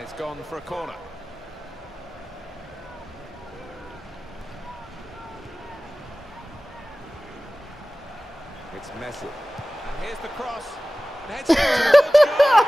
And it's gone for a corner. It's Messi. And here's the cross. And heads towards goal.